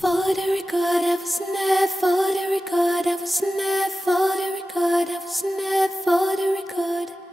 For the record, I was never For the record, I was never For the record, I was never For the record.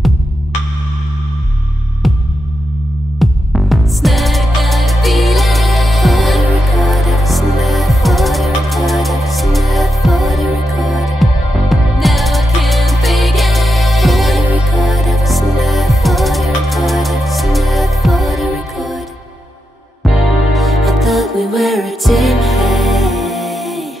we were a team, hey.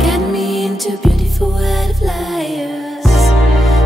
Get me into beautiful world of liars.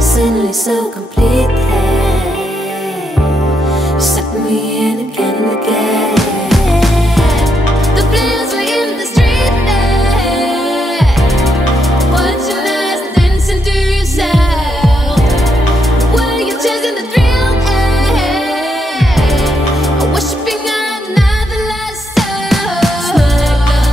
Suddenly so complete.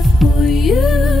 For who you.